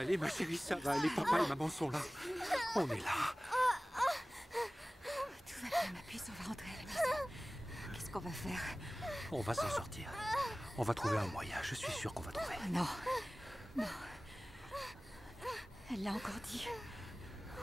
aller, ma chérie, ça va aller. Papa et maman sont là. On est là. Tout va bien, ma puce, on va rentrer à la maison. Qu'est-ce qu'on va faire? On va s'en sortir. On va trouver un moyen. Je suis sûr qu'on va trouver. Non. Non. Elle l'a encore dit.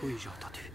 Oui, j'ai entendu.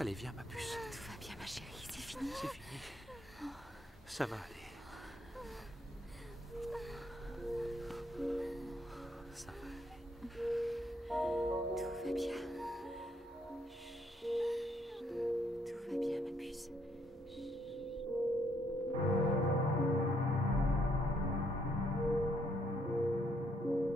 Allez, viens, ma puce. Tout va bien, ma chérie, c'est fini. C'est fini. Ça va aller.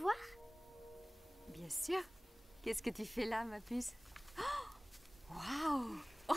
Voir Bien sûr. Qu'est-ce que tu fais là, ma puce? Oh Waouh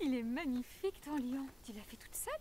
Il est magnifique, ton lion. Tu l'as fait toute seule?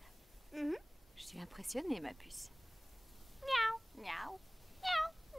Mhm. Je suis impressionnée, ma puce. Miaou. Miaou.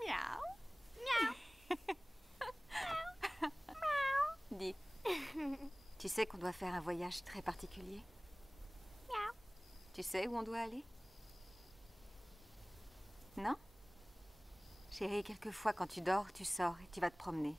Miaou. Miaou. Dis, tu sais qu'on doit faire un voyage très particulier? Miaou. Tu sais où on doit aller? Non? Chérie, quelquefois quand tu dors, tu sors et tu vas te promener.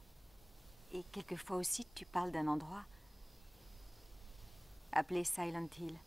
Et quelquefois aussi, tu parles d'un endroit appelé Silent Hill.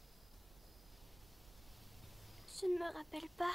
Je ne me rappelle pas.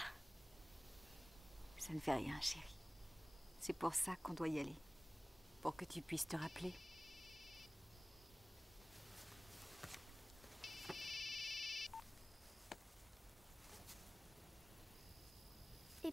Ça ne fait rien, chérie. C'est pour ça qu'on doit y aller. Pour que tu puisses te rappeler.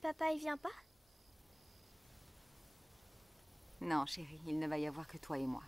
Papa, il vient pas? Non, chérie, il ne va y avoir que toi et moi.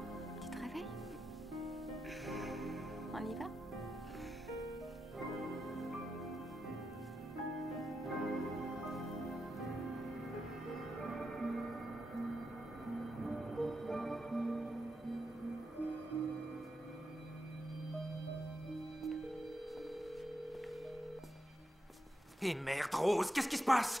Et merde, Rose, qu'est-ce qui se passe?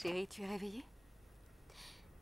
Chérie, tu es réveillée?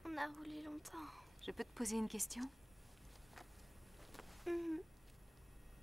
On a roulé longtemps. Je peux te poser une question? Mhm.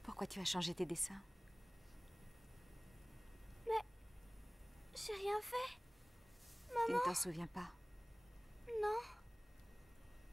Pourquoi tu as changé tes dessins? J'ai rien fait. Tu ne t'en souviens pas? Non.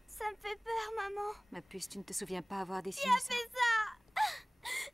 Ça me fait peur, maman. Ma puce, tu ne te souviens pas avoir dessiné Qui a ça? fait ça?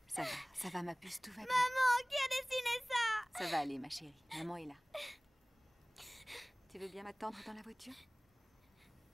Ça va, ça va ma puce, tout va bien. Maman, qui a dessiné ça? Ça va aller ma chérie, maman est là. Tu veux bien m'attendre dans la voiture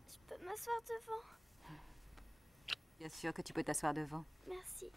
Je peux m'asseoir devant Bien sûr que tu peux t'asseoir devant. Merci.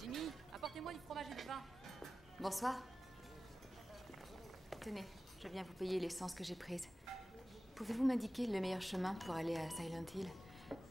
Jimmy, apportez-moi du fromage et du vin. Bonsoir. Tenez, je viens vous payer l'essence que j'ai prise. Pouvez-vous m'indiquer le meilleur chemin pour aller à Silent Hill?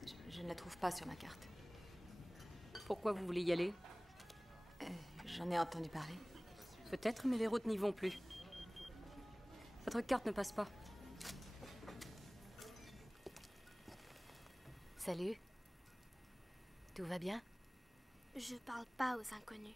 Je, je ne la trouve pas sur ma carte. Pourquoi vous voulez y aller? Euh, J'en ai entendu parler. Peut-être, mais les routes n'y vont plus. Votre carte ne passe pas. Salut. Tout va bien? Je parle pas aux inconnus.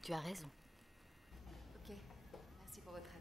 Tu as raison. Ok, merci pour votre aide.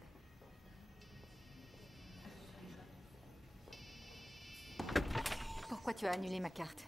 Pourquoi tu as annulé ma carte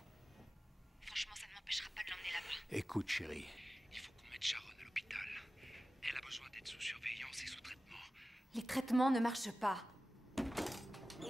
Franchement, ça ne m'empêchera pas de l'emmener là-bas. Écoute, chérie. Il faut qu'on mette Sharon à l'hôpital. Elle a besoin d'être sous surveillance et sous traitement. Les traitements ne marchent pas.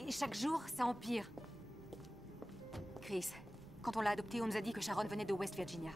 Et chaque jour, ça empire. Chris, quand on l'a adoptée, on nous a dit que Sharon venait de West Virginia.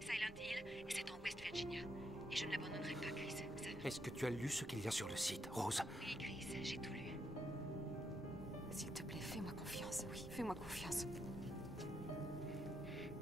Silent Hill, c'est en West Virginia. Et je ne l'abandonnerai pas, Chris. Est-ce que tu as lu ce qu'il y a sur le site, Rose? Oui, Chris, j'ai tout fais-moi confiance.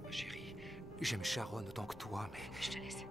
Ma chérie, j'aime Sharon autant que toi, mais Je te laisse.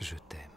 je t'aime.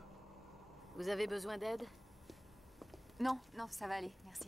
Vous avez besoin d'aide? Non, non, ça va aller, merci.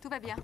Tout va bien.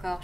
encore.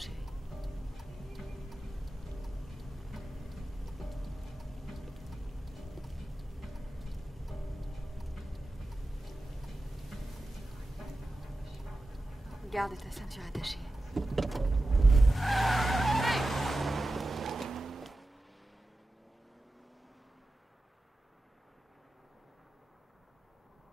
Garde ta ceinture attachée.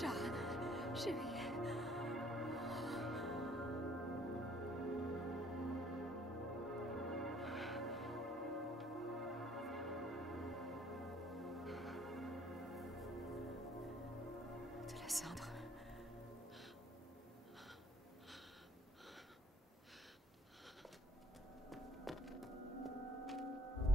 Sharon, chérie.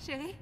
Chérie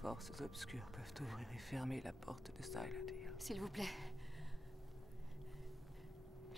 forces obscures peuvent ouvrir et fermer la porte de Silent Hill. S'il vous plaît.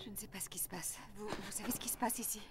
Je ne sais pas ce qui se passe. Vous, vous savez ce qui se passe ici?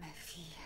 Ma fille.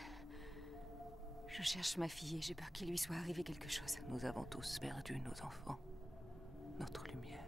Je cherche ma fille et j'ai peur qu'il lui soit arrivé quelque chose. Nous avons tous perdu nos enfants, notre lumière.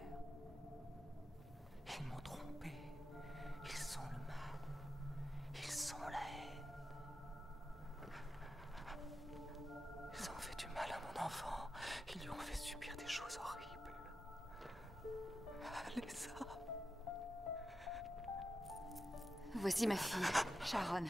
Sharon.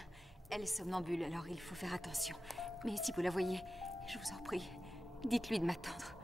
Elle est somnambule, alors il faut faire attention. Mais si vous la voyez, je vous en prie, dites-lui de m'attendre.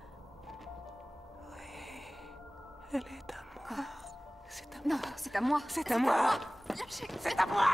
Elle est à moi. C'est à Non, c'est à moi. C'est à moi. Lâchez. C'est à moi.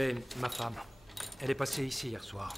C'est ma femme. Elle est passée ici hier soir.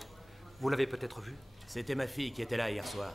Vous l'avez peut-être vue C'était ma fille qui était là hier soir.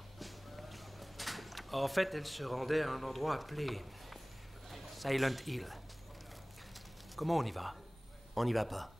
En fait, elle se rendait à un endroit appelé Silent Hill. Comment on y va On n'y va pas.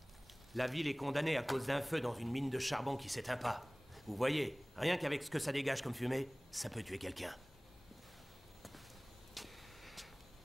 La ville est condamnée à cause d'un feu dans une mine de charbon qui s'éteint pas. Vous voyez, rien qu'avec ce que ça dégage comme fumée, ça peut tuer quelqu'un.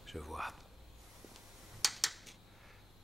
Je vois.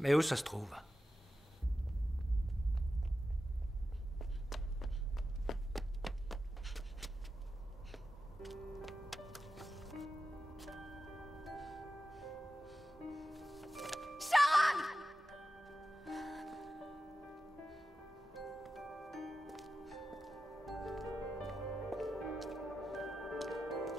Mais où ça se trouve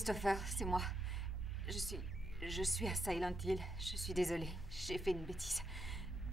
Christopher, c'est moi. Je suis. Je suis à Silent Hill. Je suis désolée. J'ai fait une bêtise.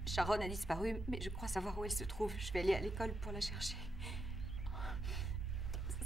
Sharon a disparu, mais je crois savoir où elle se trouve. Je vais aller à l'école pour la chercher.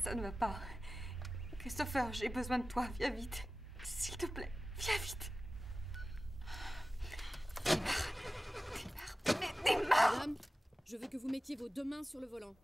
Ça ne va pas. Christopher, j'ai besoin de toi. Viens vite. S'il te plaît, viens vite. Démarre. Démarre. Démarre Madame, je veux que vous mettiez vos deux mains sur le volant.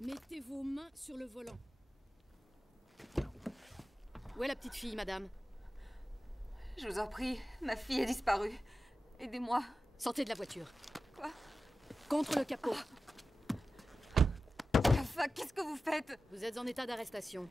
Mettez vos mains sur le volant. Où est la petite fille, madame? Je vous en prie, ma fille a disparu. Aidez-moi. Sortez de la voiture. Quoi? Contre le capot. Enfin, qu'est-ce que vous faites? Vous êtes en état d'arrestation.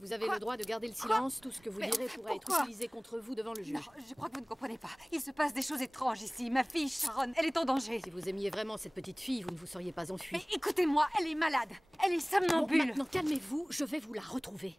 Vous avez Quoi le droit de garder le silence. Tout ce que vous Mais direz pourra être utilisé contre vous devant le juge. Non, je crois que vous ne comprenez pas. Il se passe des choses étranges ici. Ma fille, Sharon, elle est en danger. Si vous aimiez vraiment cette petite fille, vous ne vous seriez pas enfui. Mais écoutez-moi, elle est malade. Elle est Bon, somnambule. maintenant, calmez-vous, je vais vous la retrouver.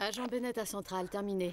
Agent Bennett à Centrale, terminé.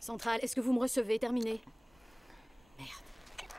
Centrale, est-ce que vous me recevez? Terminé. Merde.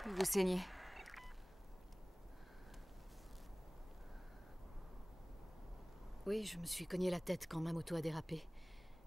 Vous saignez? Oui, je me suis cogné la tête quand ma moto a dérapé.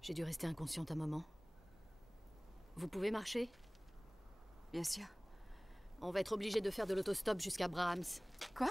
J'ai dû rester inconsciente un moment. Vous pouvez marcher? Bien sûr. On va être obligé de faire de l'autostop jusqu'à Brahms. Quoi?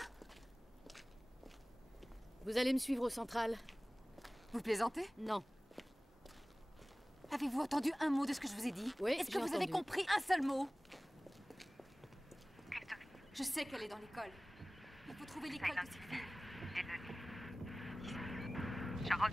Vous allez me suivre au central Vous plaisantez Non. Avez-vous entendu un mot de ce que je vous ai dit Oui, Est-ce que vous avez compris un seul mot Je sais qu'elle est dans l'école. Il faut trouver l'école de cette fille. Qui va.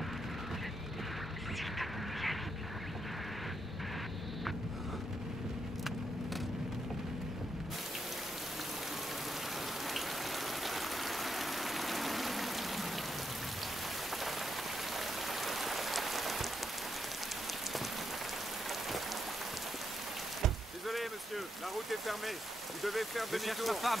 est fermée. Vous devez faire Je cherche demi-tour. ma femme.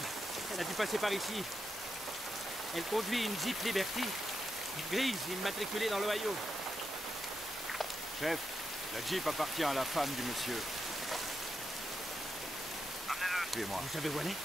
Elle a dû passer par ici. Elle conduit une Jeep Liberty. Grise, immatriculée dans l'Ohio. Chef, la Jeep appartient à la femme du monsieur. Suivez-moi. Vous savez où elle est?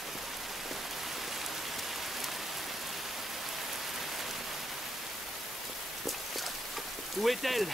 Où est-elle?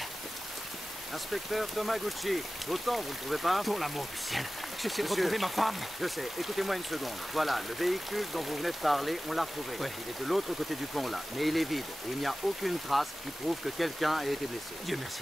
Inspecteur Tomaguchi, autant vous ne trouvez pas Pour l'amour du ciel, j'essaie de retrouver ma femme. Je sais, écoutez-moi une seconde. Voilà, le véhicule dont vous venez de parler, on l'a retrouvé. Ouais. Il est de l'autre côté du pont là, mais il est vide et il n'y a aucune trace qui prouve que quelqu'un a été blessé. Dieu merci.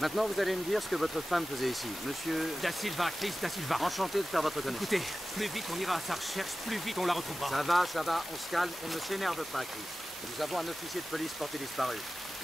Maintenant, vous allez me dire ce que votre femme faisait ici. Monsieur... Da Silva, Chris Da Silva. Enchanté de faire votre connaissance. Écoutez, plus vite on ira à sa recherche, plus vite on la retrouvera. Ça va, ça va, on se calme, on ne s'énerve pas, Chris. Nous avons un officier de police porté disparu.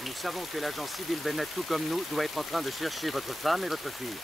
Nous savons que l'agent civil Bennett, tout comme nous, doit être en train de chercher votre femme et votre fille.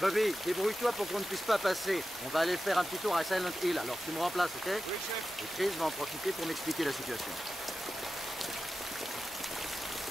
Bobby, débrouille-toi pour qu'on ne puisse pas passer. On va aller faire un petit tour à Silent Hill, alors tu me remplaces, ok? Oui, chef. Et Chris va en profiter pour m'expliquer la situation.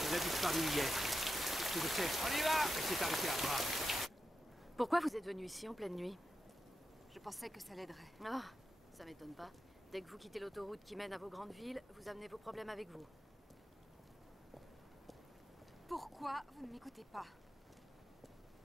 Elle a disparu hier. Je le sais. On y va Elle s'est arrêtée à bras. Pourquoi vous êtes venu ici en pleine nuit? Je pensais que ça l'aiderait. Ah, ça m'étonne pas. Dès que vous quittez l'autoroute qui mène à vos grandes villes, vous amenez vos problèmes avec vous. Pourquoi vous ne m'écoutez pas?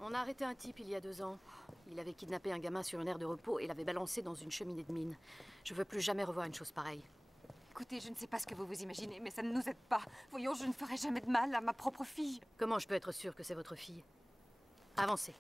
On a arrêté un type il y a deux ans. Il avait kidnappé un gamin sur une aire de repos et l'avait balancé dans une cheminée de mine. Je veux plus jamais revoir une chose pareille. Écoutez, je ne sais pas ce que vous vous imaginez, mais ça ne nous aide pas. Voyons, je ne ferai jamais de mal à ma propre fille. Comment je peux être sûre que c'est votre fille? Avancez.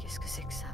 Qu'est-ce que c'est que ça?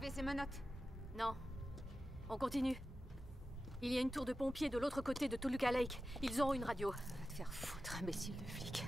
M'enlever ces menottes Non. On continue. Il y a une tour de pompiers de l'autre côté de Toluca Lake. Ils auront une radio. Va te faire foutre, imbécile de flic.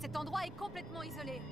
Cet endroit est complètement isolé.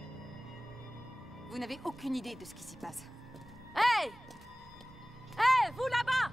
Vous n'avez aucune idée de ce qui s'y passe. Hey Hey, vous là-bas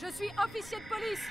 Je suis officier de police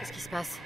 Qu'est-ce qui se passe?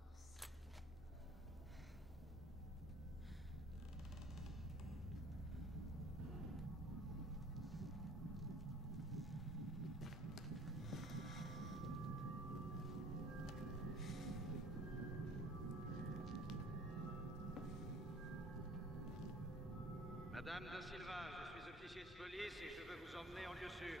Madame Da Silva, je suis officier de police et je veux vous emmener en lieu sûr.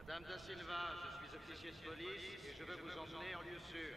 Madame Da Silva, je suis officier de police et je veux vous emmener en lieu sûr.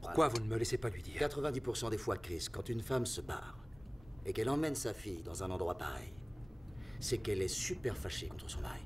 Pourquoi vous ne me laissez pas lui dire? 90% des fois, Chris, quand une femme se barre et qu'elle emmène sa fille dans un endroit pareil, c'est qu'elle est super fâchée contre son mari.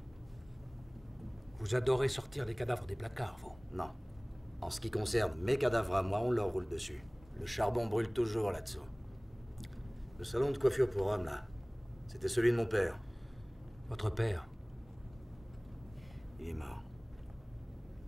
Vous adorez sortir des cadavres des placards, vous? Non. En ce qui concerne mes cadavres à moi, on leur roule dessus. Le charbon brûle toujours là-dessous. Le salon de coiffure pour hommes, là, c'était celui de mon père. Votre père Il est mort.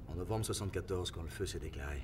En novembre 74, quand le feu s'est déclaré.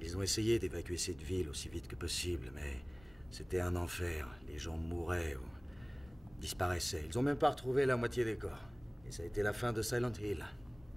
Ils ont essayé d'évacuer cette ville aussi vite que possible, mais c'était un enfer. Les gens mouraient ou disparaissaient. Ils ont même pas retrouvé la moitié des corps. Et ça a été la fin de Silent Hill.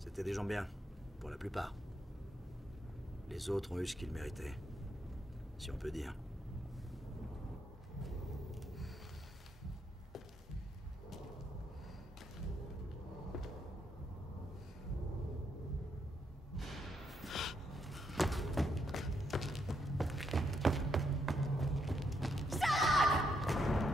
C'était des gens bien, pour la plupart. Les autres ont eu ce qu'ils méritaient, si on peut dire.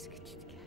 Où est-ce que tu te caches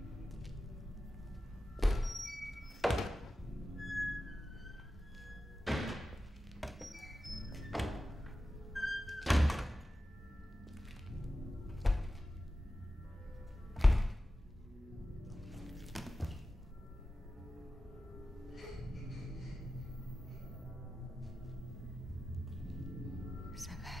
Elizabeth.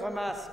Votre masque.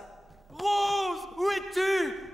Rose, où es-tu?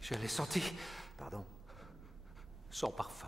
Je l'ai sentie. Pardon Son parfum.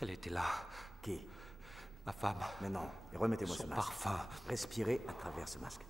Elle était là. Qui? Ma femme. Mais non, et remettez-moi ce masque. parfum. Respirez à travers ce masque.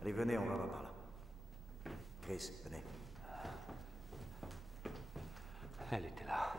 Allez, venez, on va voir par là. Chris, venez. Elle était là.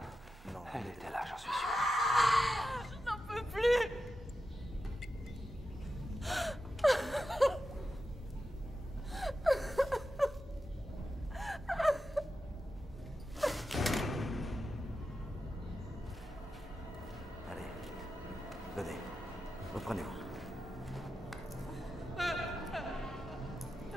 Elle était là,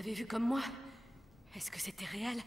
avez vu comme moi Est-ce que c'était réel?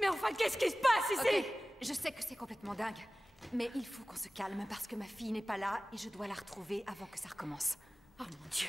Mais enfin, qu'est-ce qui se passe ici? Je sais que c'est complètement dingue. Mais il faut qu'on se calme parce que ma fille n'est pas là et je dois la retrouver avant que ça recommence. Oh mon Dieu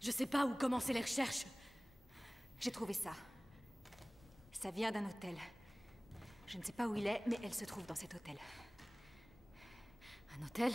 Je sais pas où commencer les recherches. J'ai trouvé ça. Ça vient d'un hôtel. Je ne sais pas où il est, mais elle se trouve dans cet hôtel. Un hôtel?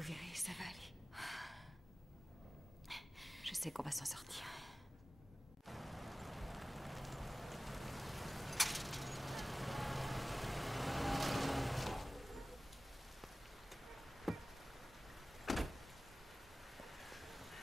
Vous verrez, ça va aller. Je sais qu'on va s'en sortir.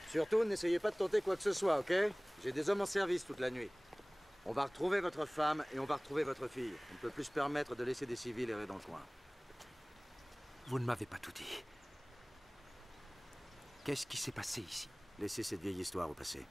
Surtout, n'essayez pas de tenter quoi que ce soit, ok? J'ai des hommes en service toute la nuit. On va retrouver votre femme et on va retrouver votre fille. On ne peut plus se permettre de laisser des civils errer dans le coin. Vous ne m'avez pas tout dit. Qu'est-ce qui s'est passé ici? Laissez cette vieille histoire au passé.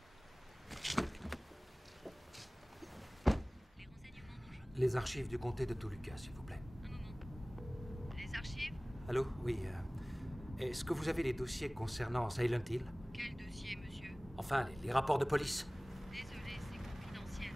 Les archives du comté de Toluca, s'il vous plaît. Les archives? Allô? Oui. euh, Est-ce que vous avez les dossiers concernant Silent Hill? Quel dossier, monsieur? Enfin, les, les rapports de police Désolé, c'est confidentiel,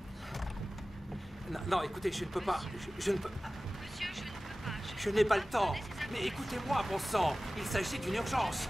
non, non, écoutez, je ne peux pas. Je, je ne peux. monsieur. Monsieur, je ne peux pas. Je, Je n'ai pas le temps. Mais écoutez-moi, bon sang. Il s'agit d'une urgence.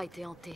Était hanté.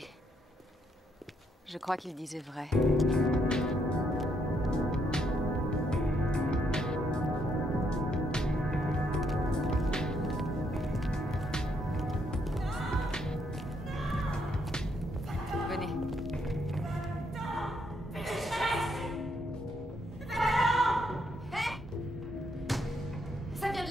Je crois qu'il disait vrai.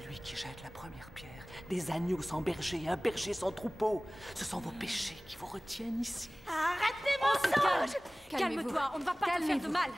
Celui qui jette la première pierre. Des agneaux sans berger, un berger sans troupeau. Ce sont vos péchés qui vous retiennent ici. Arrêtez mon calme. Calme-toi, on ne va pas te faire de mal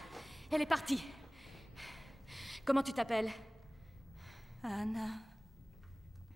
Elle est partie. Comment tu t'appelles Anna.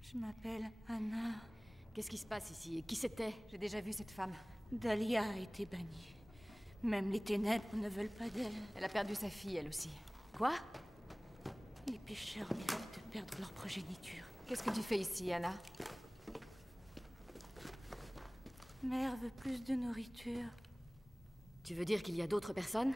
Je m'appelle Anna. Qu'est-ce qui se passe ici Et qui c'était J'ai déjà vu cette femme. Dahlia a été bannie. Même les ténèbres ne veulent pas d'elle. Elle a perdu sa fille, elle aussi. Quoi? Les pécheurs méritent de perdre leur progéniture. Qu'est-ce que tu fais ici, Anna? Mère veut plus de nourriture. Tu veux dire qu'il y a d'autres personnes?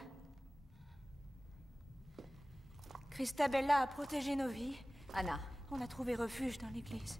Christabella a protégé nos vies. Anna. On a trouvé refuge dans l'église.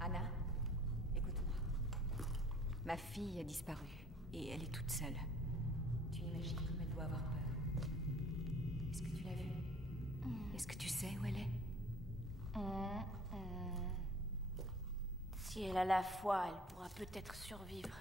Anna, écoute-moi. Ma fille a disparu et elle est toute seule. Tu imagines comme elle doit avoir peur? Est-ce que tu sais où elle est? Si elle a la foi, elle pourra peut-être survivre.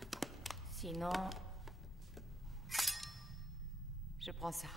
Sinon, Je prends ça.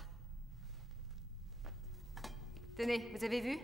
Tenez, vous avez vu?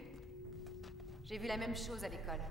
J'ai vu la même chose à l'école.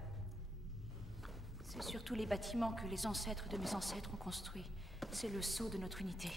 c'est surtout les bâtiments que les ancêtres de mes ancêtres ont construits. C'est le sceau de notre unité.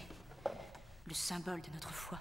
Le symbole de notre foi.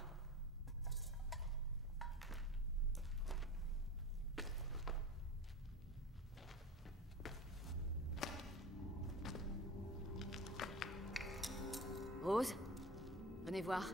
Voir.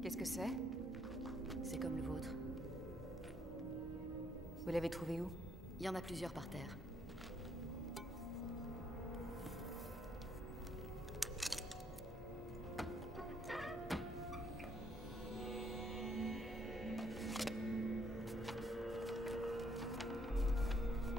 Qu'est-ce que c'est? C'est comme le vôtre. Vous l'avez trouvé où? Il y en a plusieurs par terre.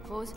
Rose?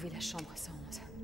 Trouver la chambre 111.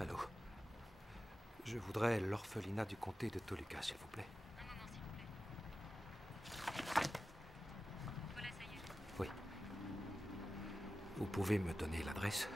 Allô Je voudrais l'orphelinat du comté de Toluca, s'il vous plaît. Oui. Vous pouvez me donner l'adresse?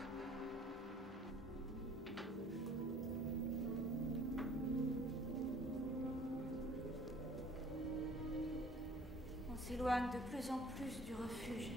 On s'éloigne de plus en plus du refuge.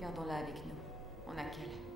Gardons-la avec nous. On a qu'elle.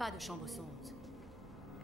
Pas de chambre sonde.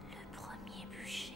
Le premier bûcher.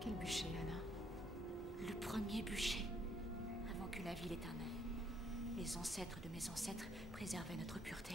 Quel bûcher, Anna? Le premier bûcher. Avant que la ville éternelle. Les ancêtres de mes ancêtres préservaient notre pureté.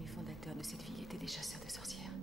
Les fondateurs de cette ville étaient des chasseurs de sorcières.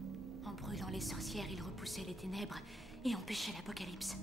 En brûlant les sorcières, ils repoussaient les ténèbres et empêchaient l'apocalypse.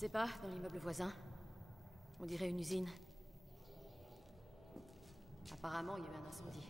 Sais pas, dans l'immeuble voisin. On dirait une usine. Apparemment, il y a eu un incendie.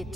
Ne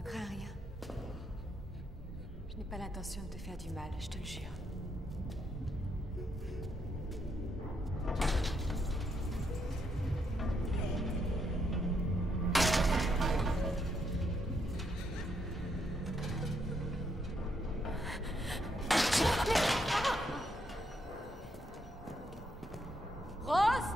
crains rien. Je n'ai pas l'intention de te faire du mal, je te le jure.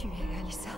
Tu es Alissa?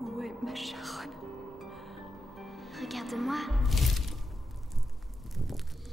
Où est ma Sharon Regarde-moi.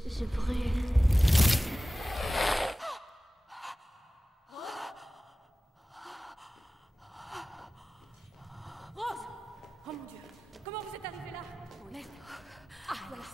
Je brûle. Rose! Oh mon dieu Comment vous êtes arrivée là Oh merde Ah, voilà.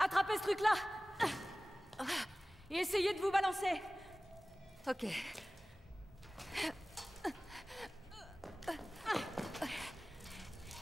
Attrapez ce truc-là Et essayez de vous balancer Ok.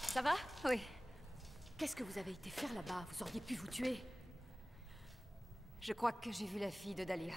Ça va? Oui. Qu'est-ce que vous avez été faire là-bas? Vous auriez pu vous tuer. Je crois que j'ai vu la fille de Dahlia.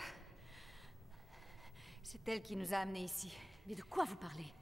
C'est elle qui nous a amenés ici. Mais de quoi vous parlez?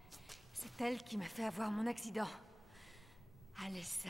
C'est elle qui m'a fait avoir mon accident. Alessa.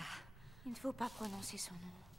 Il ne faut pas prononcer son nom.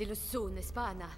C'est le sceau, n'est-ce pas, Anna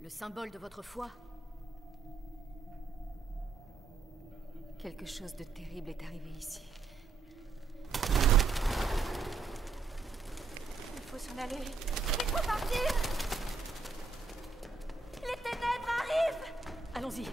Le symbole de votre foi Quelque chose de terrible est arrivé ici. Il faut s'en aller. Il faut partir Les ténèbres arrivent Allons-y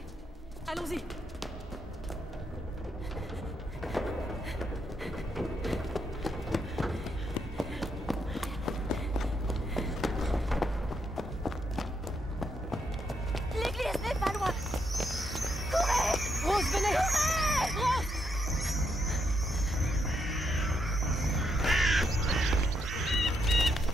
Allons-y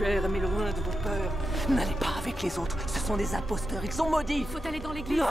sanctuaire, mais loin de vos peurs. N'allez pas avec les autres, ce sont des imposteurs, ils sont maudits. Il faut aller dans l'église Non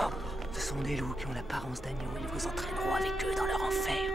Ce sont des loups qui ont l'apparence d'agneaux, ils vous entraîneront avec eux dans leur enfer.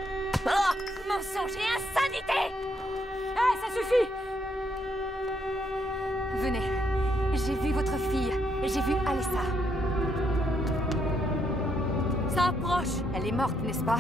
Ah Mensonge et insanité Eh, ça suffit Venez. J'ai vu votre fille et j'ai vu Alessa. Ça approche Elle est morte, n'est-ce pas?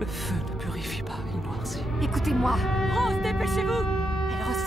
Le feu ne purifie pas, il noircit. Écoutez-moi. Rose, dépêchez-vous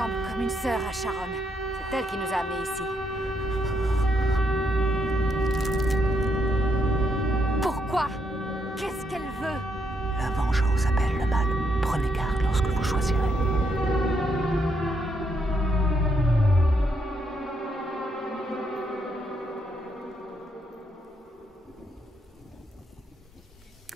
ressemble comme une sœur à Sharon. C'est elle qui nous a amenés ici.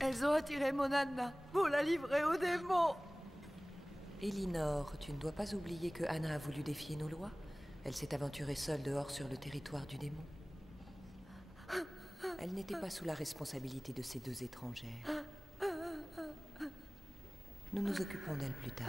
Elles ont attiré mon Anna pour la livrer aux démons. Elinor, tu ne dois pas oublier que Anna a voulu défier nos lois. Elle s'est aventurée seule dehors sur le territoire du démon. Elle n'était pas sous la responsabilité de ces deux étrangères. Nous nous occupons d'elle plus tard.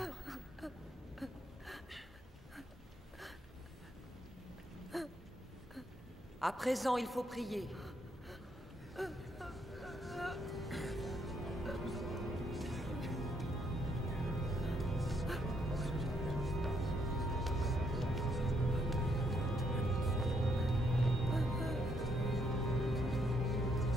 À présent, il faut prier.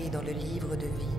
Inscrit dans le livre de vie,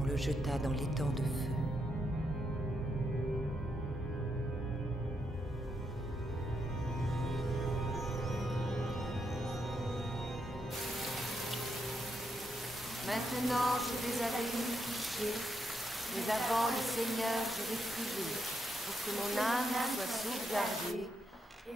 on le jeta dans l'étang de feu. Maintenant, je vais avec mes péchés, mais avant le Seigneur, je vais prier pour que mon âme soit sauvegardée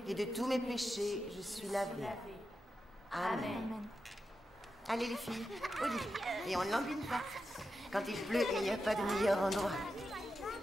et de tous mes péchés, je suis lavé. Amen. Allez les filles, au lit. Et on ne l'embine pas. Quand il pleut, il n'y a pas de meilleur endroit.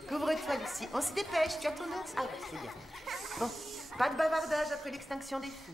Couvre-toi, Lucie. On se dépêche, tu as ton ours Ah oui, c'est bien. Bon, pas de bavardage après l'extinction des feux.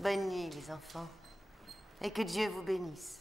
Bonne nuit, les enfants. Et que Dieu vous bénisse.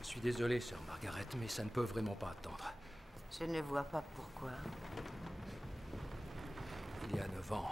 Je suis désolé, sœur Margaret, mais ça ne peut vraiment pas attendre. Je ne vois pas pourquoi. Il y a neuf ans,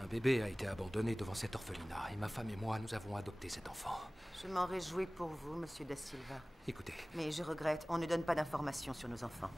un bébé a été abandonné devant cet orphelinat et ma femme et moi, nous avons adopté cet enfant. Je m'en réjouis pour vous, monsieur Da Silva. Écoutez, Mais je regrette, on ne donne pas d'informations sur nos enfants.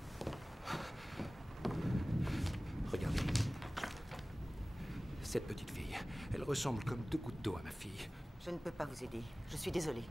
regardez. Cette petite fille, elle ressemble comme deux gouttes d'eau à ma fille. Je ne peux pas vous aider. Je suis désolée.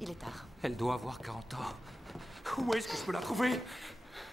Il est tard. Elle doit avoir 40 ans. Où est-ce que je peux la trouver?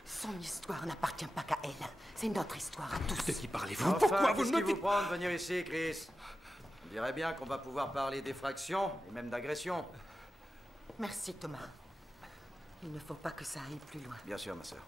Son histoire n'appartient pas qu'à elle. C'est notre histoire à tous. De qui parlez-vous Enfin, Pourquoi vous qu'est-ce ne qui me vous dites prend de venir ici, Chris On dirait bien qu'on va pouvoir parler d'effraction et même d'agression. Merci, Thomas. Il ne faut pas que ça aille plus loin. Bien sûr, ma sœur.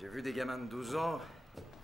J'ai vu des gamins de 12 ans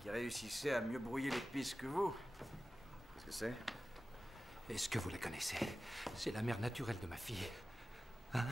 qui réussissaient à mieux brouiller les pistes que vous. Qu'est-ce que c'est Est-ce que vous la connaissez? C'est la mère naturelle de ma fille. Hein?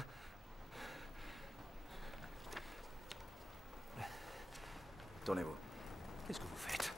Qu'est-ce que vous faites?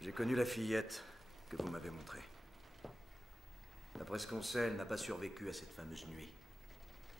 J'ai connu la fillette que vous m'avez montrée. D'après ce qu'on sait, elle n'a pas survécu à cette fameuse nuit.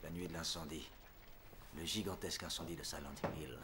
La nuit de l'incendie. Le gigantesque incendie de Silent Hill.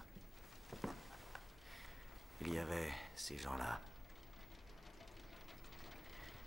Il y avait ces gens-là.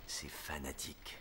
Ces fanatiques.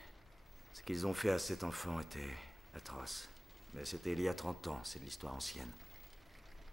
Ce qu'ils ont fait à cet enfant était atroce. Mais c'était il y a 30 ans, c'est de l'histoire ancienne.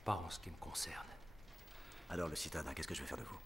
Pas en ce qui me concerne. Alors, le citadin, qu'est-ce que je vais faire de vous?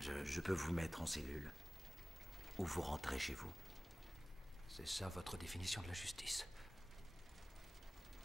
Je, je peux vous mettre en cellule. Ou vous rentrez chez vous. C'est ça votre définition de la justice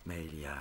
Mais il y a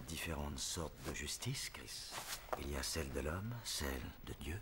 différentes sortes de justice, Chris. Il y a celle de l'homme, celle de Dieu.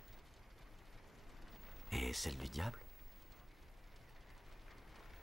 Et celle du diable.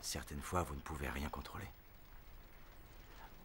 Certaines fois, vous ne pouvez rien contrôler.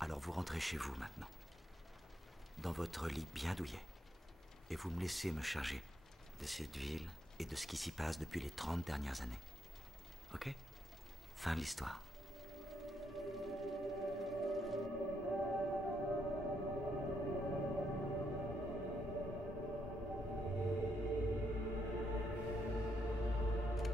Alors vous rentrez chez vous maintenant. Dans votre lit bien douillet. Et vous me laissez me charger de cette ville et de ce qui s'y passe depuis les 30 dernières années. Ok? Fin de l'histoire.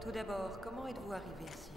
Tout d'abord, comment êtes-vous arrivé ici?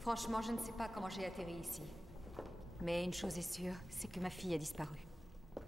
Franchement, je ne sais pas comment j'ai atterri ici. Mais une chose est sûre, c'est que ma fille a disparu.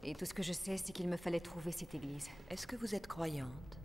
Et tout ce que je sais, c'est qu'il me fallait trouver cette église. Est-ce que vous êtes croyante?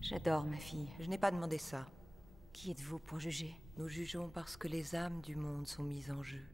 J'adore ma fille. Je n'ai pas demandé ça. Qui êtes-vous pour juger? Nous jugeons parce que les âmes du monde sont mises en jeu.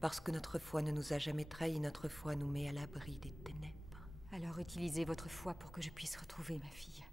Parce que notre foi ne nous a jamais trahis, notre foi nous met à l'abri des ténèbres. Alors utilisez votre foi pour que je puisse retrouver ma fille.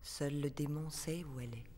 Seul le démon sait où elle est.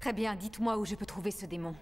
Très bien, dites-moi où je peux trouver ce démon.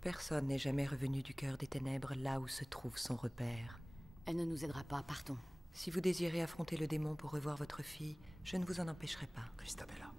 Personne n'est jamais revenu du cœur des ténèbres là où se trouve son repère. Elle ne nous aidera pas, partons. Si vous désirez affronter le démon pour revoir votre fille, je ne vous en empêcherai pas. Christabella,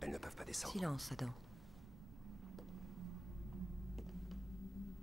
elles ne peuvent pas descendre. Silence, Adam.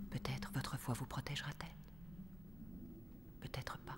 Peut-être votre foi vous protégera-t-elle. Peut-être pas.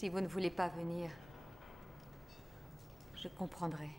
Si vous ne voulez pas venir, je comprendrai.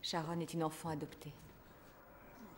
Sharon est une enfant adoptée.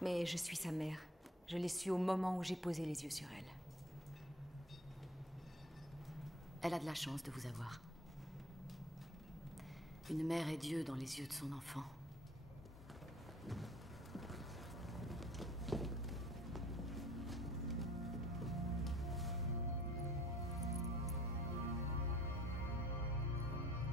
Mais je suis sa mère. Je l'ai su au moment où j'ai posé les yeux sur elle. Elle a de la chance de vous avoir. Une mère est Dieu dans les yeux de son enfant.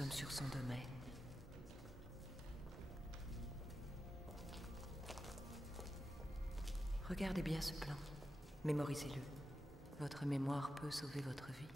Sommes sur son domaine. Regardez bien ce plan. Mémorisez-le. Votre mémoire peut sauver votre vie.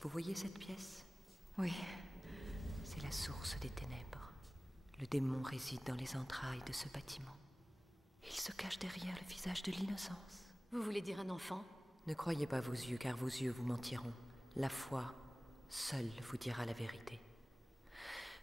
Vous voyez cette pièce? Oui. C'est la source des ténèbres. Le démon réside dans les entrailles de ce bâtiment. Il se cache derrière le visage de l'innocence. Vous voulez dire un enfant? Ne croyez pas vos yeux, car vos yeux vous mentiront. La foi, seule, vous dira la vérité.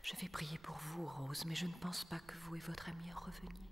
Je vais prier pour vous, Rose, mais je ne pense pas que vous et votre ami reveniez.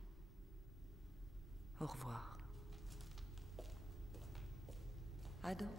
Au revoir. Adam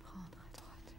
Prendre à droite.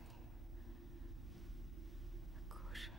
À gauche.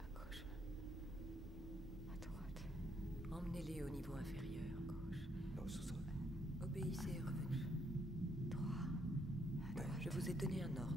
À gauche. À droite. Emmenez-les au niveau Donné un ordre.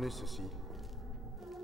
Prenez ceci.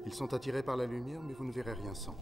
Ils sont attirés par la lumière, mais vous ne verrez rien sans.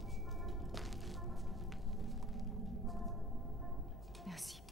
Merci.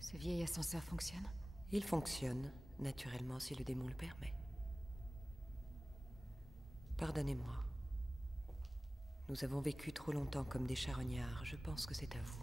Ce vieil ascenseur fonctionne? Il fonctionne, naturellement, si le démon le permet. Pardonnez-moi. Nous avons vécu trop longtemps comme des charognards. Je pense que c'est à vous.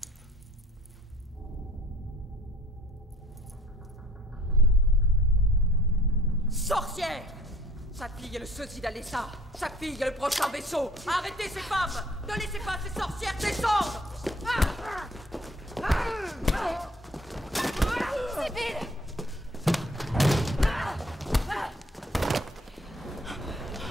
sorcière Sa fille est le sosie d'Alessa. Sa fille est le prochain vaisseau. Arrêtez ces femmes. Ne laissez pas ces sorcières descendre. Sibyl Laissez-la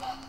Yeah.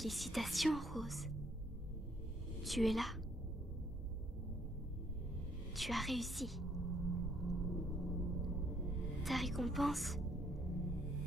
Félicitations, Rose. Tu es là. Tu as réussi. Ta récompense,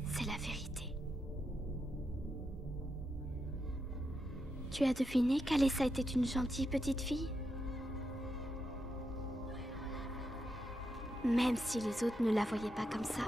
c'est la vérité. Tu as deviné qu'Alessa était une gentille petite fille? Même si les autres ne la voyaient pas comme ça.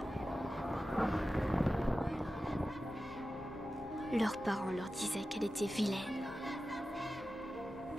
Leurs parents leur disaient qu'elle était vilaine.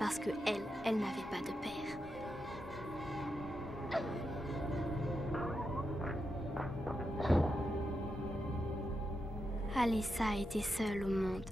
Parce que elle, elle n'avait pas de père. Alessa était seule au monde.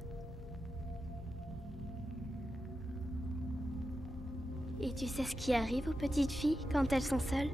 Et tu sais ce qui arrive aux petites filles quand elles sont seules?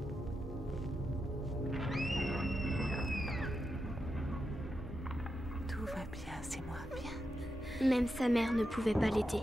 Même sa mère ne pouvait pas l'aider.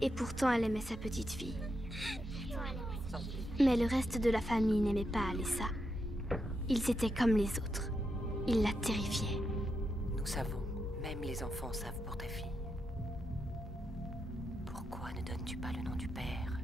Et pourtant, elle aimait sa petite fille. Mais le reste de la famille n'aimait pas Alessa. Ils étaient comme les autres. Ils la terrifiaient. Nous savons, même les enfants savent pour ta fille. Pourquoi ne donnes-tu pas le nom du Père?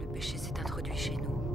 Le péché s'est introduit chez nous.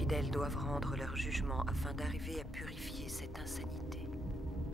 Les fidèles doivent rendre leur jugement afin d'arriver à purifier cette insanité.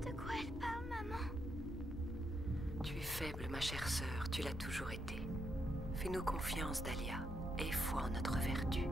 De quoi elle parle, maman? Tu es faible, ma chère sœur, tu l'as toujours été. Fais-nous confiance, Dahlia, et foi en notre vertu.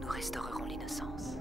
Nous restaurerons l'innocence.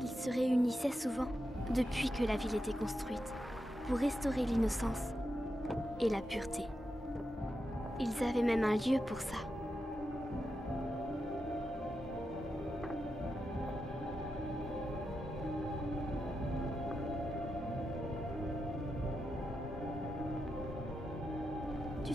Ils se réunissaient souvent, depuis que la ville était construite, pour restaurer l'innocence et la pureté. Ils avaient même un lieu pour ça.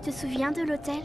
Tu te souviens de l'hôtel?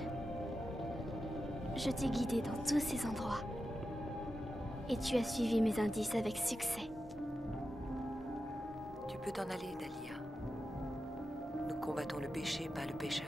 Je t'ai guidé dans tous ces endroits. Et tu as suivi mes indices avec succès. Tu peux t'en aller, Dahlia. Nous combattons le péché, pas le pécheur.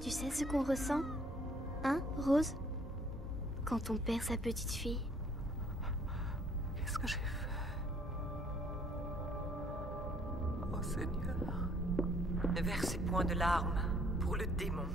Tu sais ce qu'on ressent Hein, Rose? Quand on perd sa petite fille. Qu'est-ce que j'ai fait? Oh Seigneur. Ne versez point de larmes pour le démon.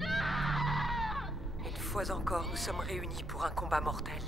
Une fois encore, nous sommes réunis pour un combat mortel.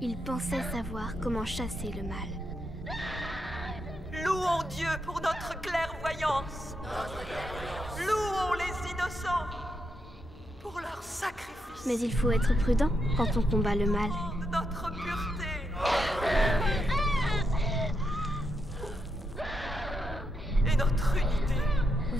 Il pensait savoir comment chasser le mal. Louons Dieu pour notre clairvoyance. Louons les innocents pour leur sacrifice. Mais il faut être prudent quand on combat le mal. de notre pureté.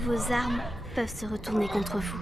Vos armes peuvent se retourner contre vous.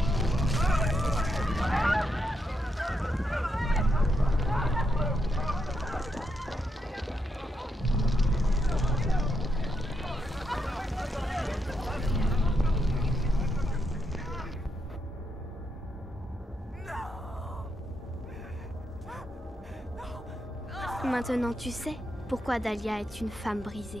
Maintenant, tu sais pourquoi Dahlia est une femme brisée.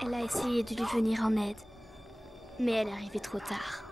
Elle a essayé de lui venir en aide, mais elle est arrivée trop tard.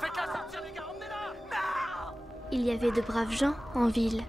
Faites-la sortir, les gars, emmenez-la Il y avait de braves gens en ville.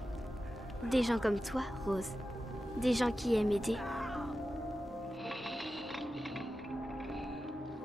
Des gens comme toi, Rose. Des gens qui aiment aider.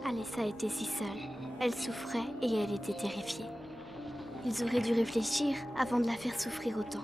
Alessa était si seule. Elle souffrait et elle était terrifiée. Ils auraient dû réfléchir avant de la faire souffrir autant.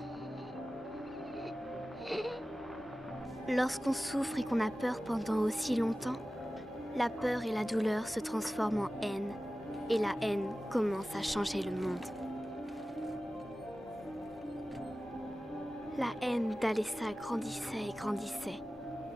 Lorsqu'on souffre et qu'on a peur pendant aussi longtemps, la peur et la douleur se transforment en haine. Et la haine commence à changer le monde. La haine d'Alessa grandissait et grandissait.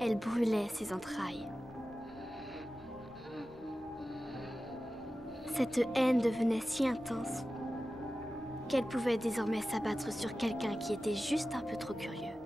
Elle brûlait ses entrailles. Cette haine devenait si intense qu'elle pouvait désormais s'abattre sur quelqu'un qui était juste un peu trop curieux.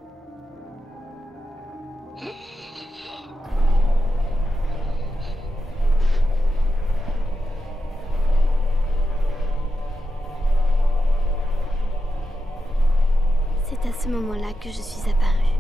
ce moment-là que je suis apparue.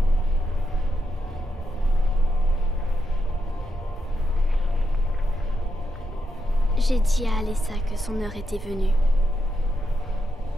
J'ai dit à Alessa que son heure était venue.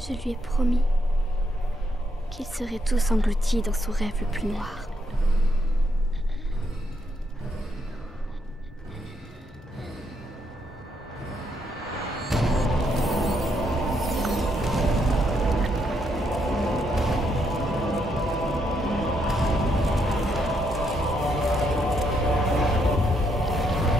Je lui ai promis qu'ils seraient tous engloutis dans son rêve le plus noir.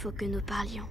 Faut que nous parlions.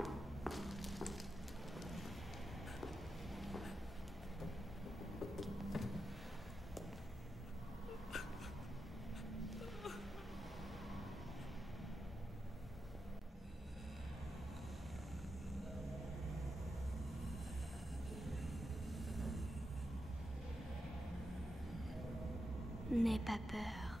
N'aie pas peur.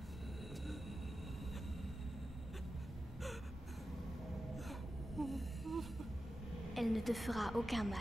Elle ne te fera aucun mal.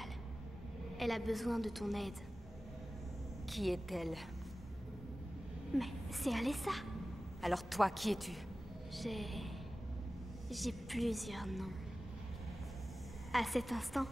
Elle a besoin de ton aide. Qui est-elle? Mais c'est Alessa. Alors toi, qui es-tu? J'ai... J'ai plusieurs noms. À cet instant,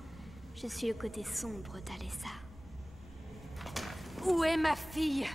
je suis au côté sombre d'Alessa. Où est ma fille?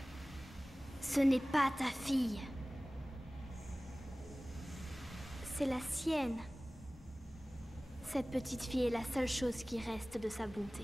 Ce n'est pas ta fille. C'est la sienne. Cette petite fille est la seule chose qui reste de sa bonté.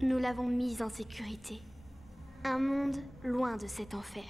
Nous l'avons mise en sécurité. Un monde loin de cet enfer.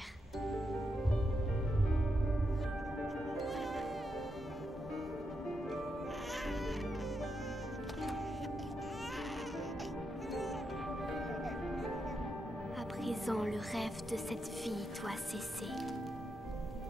À présent, le rêve de cette fille doit cesser.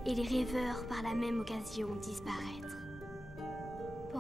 Et les rêveurs, par la même occasion, disparaître.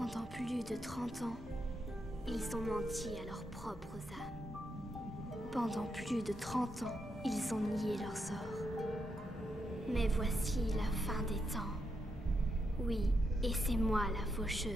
Pendant plus de 30 ans, ils ont menti à leurs propres âmes. Pendant plus de 30 ans, ils ont nié leur sort. Mais voici la fin des temps. Oui, et c'est moi la faucheuse.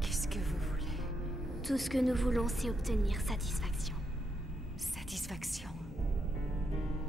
Qu'est-ce que vous voulez? Tout ce que nous voulons, c'est obtenir satisfaction. Satisfaction?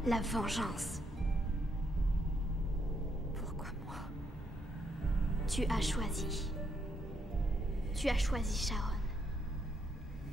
La vengeance. Pourquoi moi? Tu as choisi. Tu as choisi Sharon.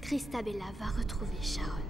Christabella va retrouver Sharon.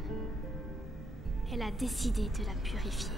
Elle a décidé de la purifier.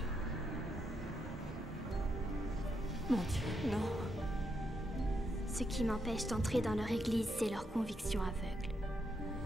Mon Dieu, non. Ce qui m'empêche d'entrer dans leur église, c'est leur conviction aveugle.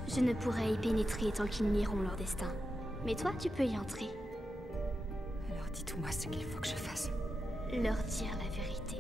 Je ne pourrai y pénétrer tant qu'ils nieront leur destin. Mais toi, tu peux y entrer. Alors dites-moi ce qu'il faut que je fasse. Leur dire la vérité.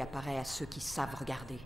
Apparaît à ceux qui savent regarder.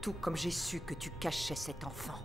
Tout comme j'ai su que tu cachais cet enfant.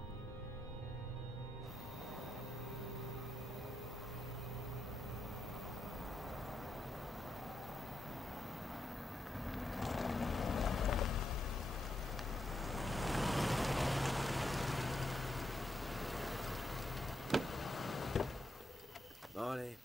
Bon, allez.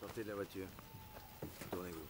Sortez de la voiture. Tournez-vous.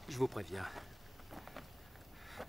Je vous préviens.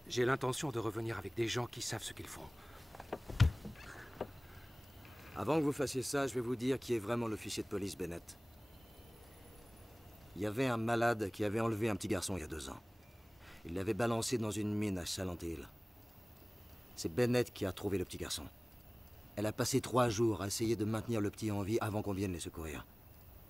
J'ai l'intention de revenir avec des gens qui savent ce qu'ils font. Avant que vous fassiez ça, je vais vous dire qui est vraiment l'officier de police Bennett. Il y avait un malade qui avait enlevé un petit garçon il y a deux ans. Il l'avait balancé dans une mine à Silent Hill. C'est Bennett qui a trouvé le petit garçon. Elle a passé trois jours à essayer de maintenir le petit en vie avant qu'on vienne les secourir.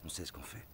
On sait ce qu'on fait.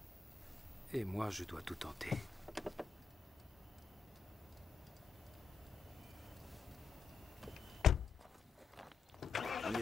Et moi, je dois tout tenter. Y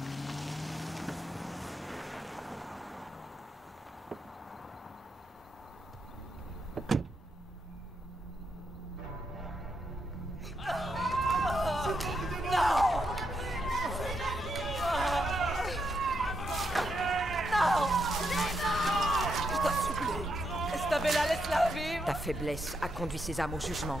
Ta faiblesse a conduit ces âmes au jugement.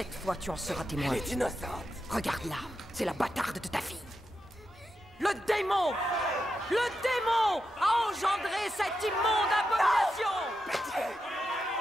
Cette fois, tu en seras témoin. Elle est innocente Regarde-la, c'est la bâtarde de ta fille. Le démon Le démon a engendré cette immonde abomination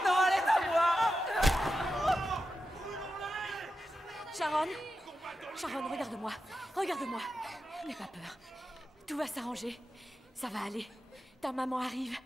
Non, elle est à moi Sharon Sharon, regarde-moi. Regarde-moi. N'aie pas peur. Tout va s'arranger. Ça va aller. Ta maman arrive.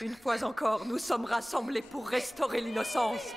Une fois encore, nous sommes rassemblés pour restaurer l'innocence.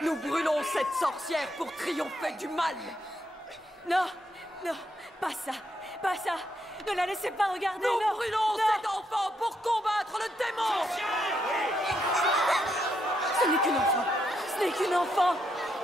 Nous brûlons cette sorcière pour triompher du mal. Non, non, pas ça, pas ça. Ne la laissez pas regarder. Nous non, brûlons non. cet enfant pour combattre le démon. Ce n'est qu'une enfant. Ce n'est qu'une enfant.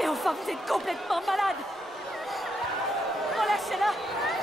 Et enfin, vous êtes complètement malade. Relâchez-la.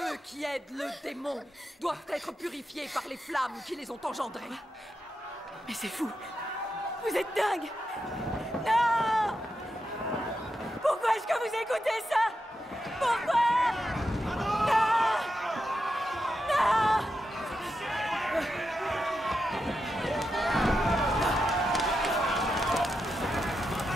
Ceux qui aident le démon doivent être purifiés par les flammes qui les ont engendrés. Mais c'est fou. Vous êtes dingue. Non. Pourquoi est-ce que vous écoutez ça? Pourquoi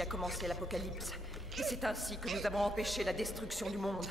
A commencé l'Apocalypse. Et c'est ainsi que nous avons empêché la destruction du monde.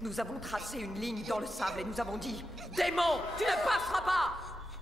Nous avons tracé une ligne dans le sable et nous avons dit Démon, tu ne passeras pas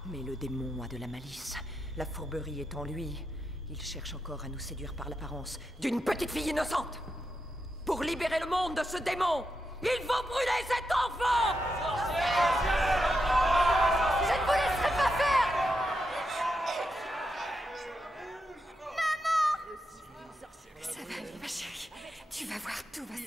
Mais le démon a de la malice. La fourberie est en lui. Il cherche encore à nous séduire par l'apparence d'une petite fille innocente. Pour libérer le monde de ce démon, il faut brûler cet enfant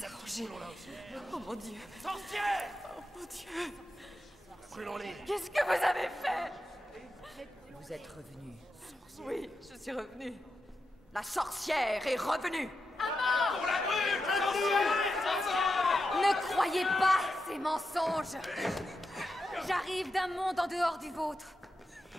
s'arranger. Oh mon Dieu. Sorcière Oh mon Dieu. Brûlons-les Qu'est-ce que vous avez fait? Vous êtes revenu. Oui, je suis revenue. La sorcière est revenue On la brûle Ne croyez pas ces mensonges J'arrive d'un monde en dehors du vôtre.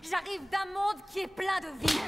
J'arrive d'un monde qui est plein de vie.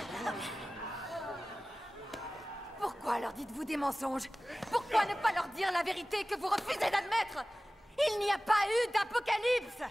Pourquoi leur dites-vous des mensonges? Pourquoi ne pas leur dire la vérité que vous refusez d'admettre? Il n'y a pas eu d'apocalypse!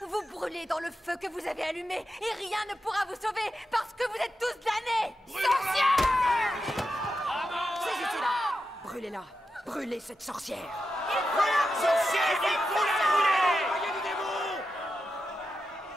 Vous brûlez dans le feu que vous avez allumé et rien ne pourra vous sauver parce que vous êtes tous damnés! Sorcières! Saisissez-la Brûlez-la! Brûlez cette sorcière! Sorcière, il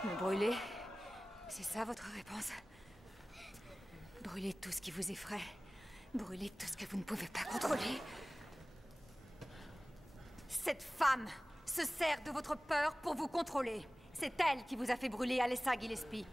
démon Me brûler! C'est ça votre réponse? Brûlez tout ce qui vous effraie. Brûlez tout ce que vous ne pouvez pas contrôler. Cette femme se sert de votre peur pour vous contrôler. C'est elle qui vous a fait brûler Alessa Gillespie.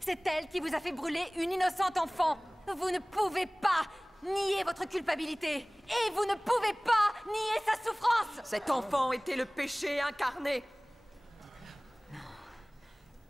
C'est elle qui vous a fait brûler une innocente enfant. Vous ne pouvez pas nier votre culpabilité. Et vous ne pouvez pas nier sa souffrance. Cet enfant était le péché incarné.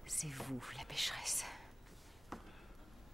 C'est vous, la pécheresse.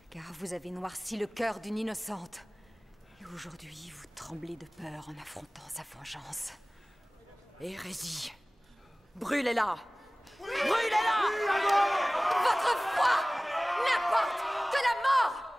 Car vous avez noirci le cœur d'une innocente. Aujourd'hui, vous tremblez de peur en affrontant sa vengeance. Hérésie. Brûlez-la Brûlez-la Votre foi n'importe que la mort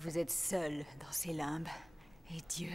Vous êtes seul dans ces limbes. Et Dieu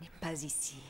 n'est pas ici.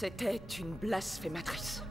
C'était une blasphématrice.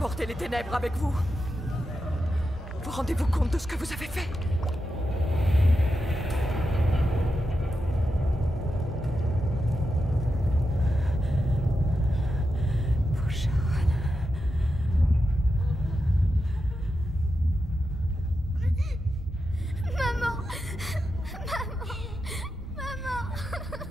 Apporté les ténèbres avec vous. Vous rendez-vous compte de ce que vous avez fait?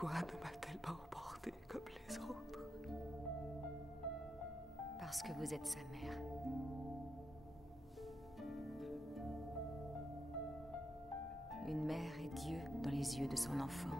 Pourquoi ne m'a-t-elle pas emporté comme les autres Parce que vous êtes sa mère. Une mère est Dieu dans les yeux de son enfant.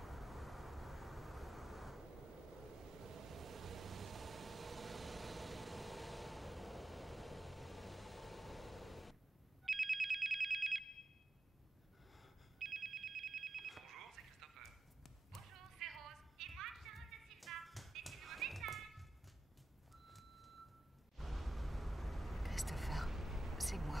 C'est moi.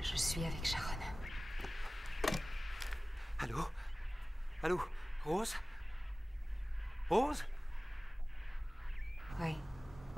Je suis avec Sharon. Allô? Allô? Rose? Rose? Oui,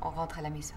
on rentre à la maison.